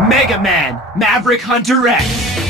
Mega Man Maverick Hunter X.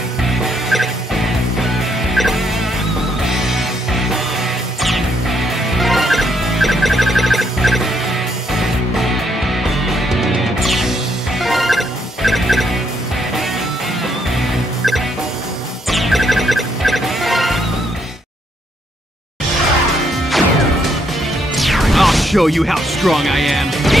show you how strong I am.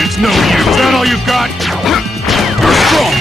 It's no use. Is that all you've got? You're strong.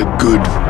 A good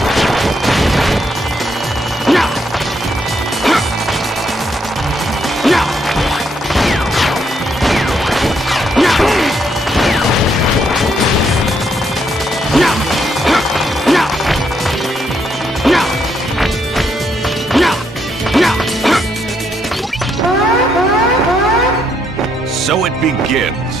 begins.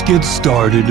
Let's get started.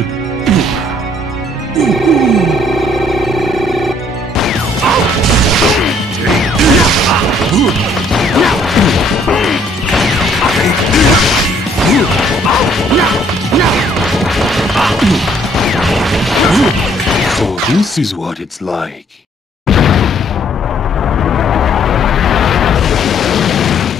So this is what it's like.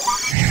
Yeah.